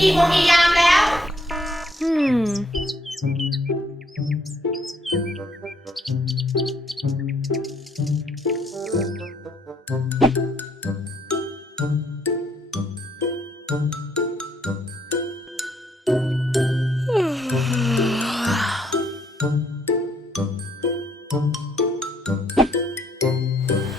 กี่โมงกี่ยามแล้ว อืม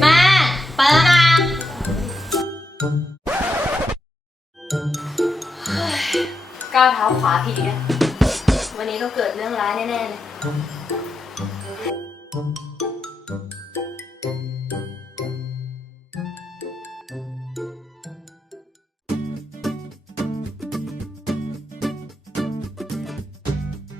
แม่ ไปแล้วนะเฮ้ย ก้าวเท้าขวาผิดอีกแล้ววันนี้ต้องเกิดเรื่องร้ายแน่ๆเลย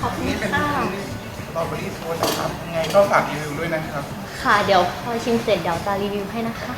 ขอบคุณนี่เป็นค่ะสตรอเบอรี่โทสต์นะครับยังไงก็ฝากรีวิวด้วยนะครับ ค่ะ เดี๋ยวพอชิมเสร็จเดี๋ยวจะรีวิวให้นะคะ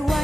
ก็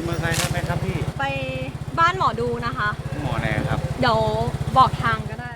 ฉันวินมอเตอร์ไซค์ได้ไหมครับพี่ ไปบ้านหมอดูนะคะ หมอไหนครับ เดี๋ยวบอกทางก็ได้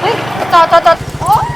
เฮ้ยจอดจอดจอดโอ๊ย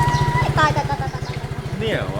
ตายตายตายตายตายตาย เนี่ยเหรอ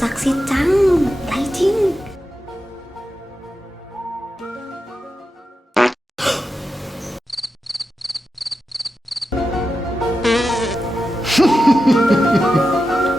ศักดิ์สิทธิ์จังไรจริง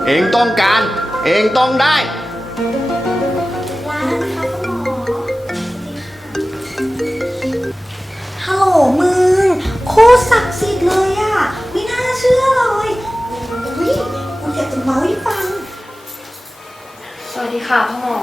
เองต้องการ เองต้องได้ วัสดีค่ะพ่อหมอ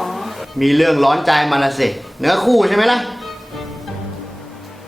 มีเรื่องร้อนใจมาละสิ เนื้อคู่ใช่ไหมล่ะ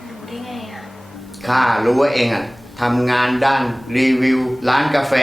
รู้ได้ไงอะข้ารู้ว่าเองอะทำงานด้านรีวิว ร้านกาแฟ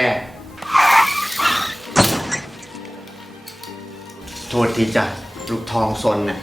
โทษทีจ้ะลูกทองซนน่ะ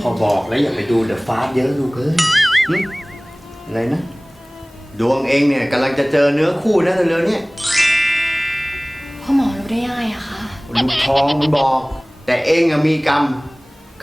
พอบอกแล้วอย่าไปดูเดอะฟาสเยอะลูกเอ้ยหึอะไรนะ ดวงเองเนี่ยกำลังจะเจอเนื้อคู่นะเร็วๆเนี่ยพ่อหมอ รู้ได้ยังไงอะคะลูกทองมันบอก แต่เองอะมีกรรม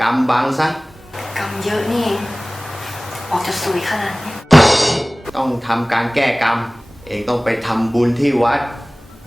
กรรมบังซะกำเยอะนี่เองออกจะสวยขนาดนี้ ต้องทำการแก้กรรม เองต้องไปทำบุญที่วัด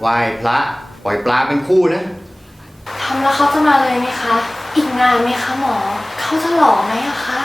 ไหว้พระ ปล่อยปลาเป็นคู่นะ ทำแล้วเขาจะมาเลยไหมคะ อีกนานไหมคะหมอ เขาจะหล่อไหมอะคะ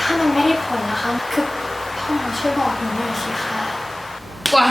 ถ้ามันไม่ได้ผลนะคะ คือพ่อหมอช่วยบอกหนูหน่อยสิคะ ว้า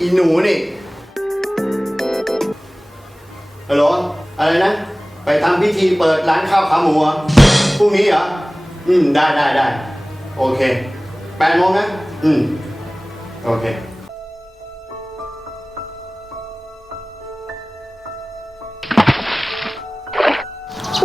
อีหนูนี่ ฮัลโหลอะไรนะ ไปทำพิธีเปิดร้านข้าวขาหมูเหรอพรุ่งนี้เหรอ อืม ได้ได้ได้ โอเคแปดโมงนะ อืม โอเค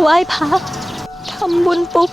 ไหว้พระทำบุญปุ๊บ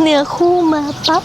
เนื้อคู่มาปั๊บ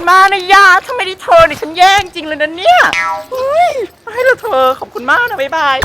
ณมากนะยาถ้าไม่ได้เธอเนี่ฉันแย่งจริงเลยนะเนี่ยเฮ้ยให้เราเธอขอบคุณมากนะบ๊ายบาย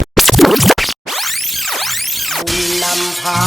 บุญนำพา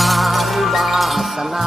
หรือวาสนา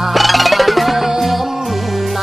โน้มน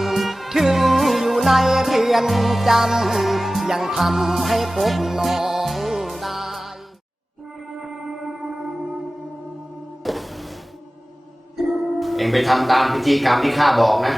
ำ ถึงอยู่ในเรียนจำ ยังทำให้พบน้องได้ เองไปทำตามพิธีกรรมที่ข้าบอกนะ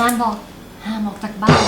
ร้นบอกห้ามออกจากบ้าน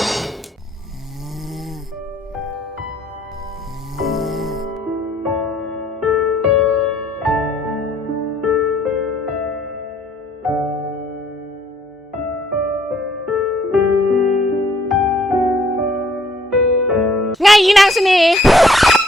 ไงอีนางชะนี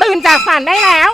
ตื่นจากฝันได้แล้ว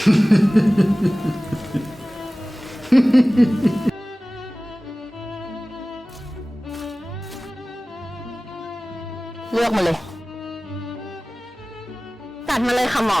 เลือกมาเลย จัดมาเลยค่ะหมอ